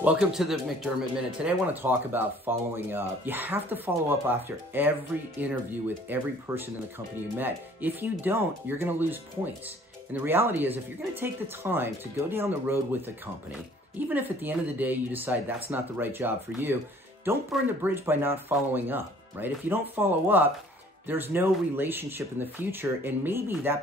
Welcome to the McDermott Minute. Today I want to talk about following up. You have to follow up after every interview with every person in the company you met. If you don't, you're going to lose points. And the reality is, if you're going to take the time to go down the road with the company, even if at the end of the day you decide that's not the right job for you, don't burn the bridge by not following up, right? If you don't follow up, there's no relationship in the future and maybe that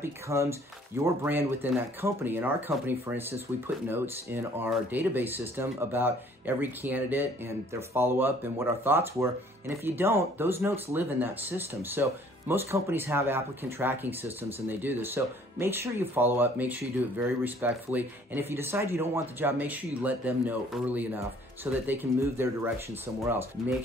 becomes your brand within that company. In our company, for instance, we put notes in our database system about every candidate and their follow-up and what our thoughts were. And if you don't, those notes live in that system. So most companies have applicant tracking systems and they do this. So make sure you follow up, make sure you do it very respectfully. And if you decide you don't want the job, make sure you let them know early enough so that they can move their direction somewhere else. Make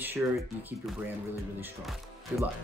sure you keep your brand really, really strong. Good luck.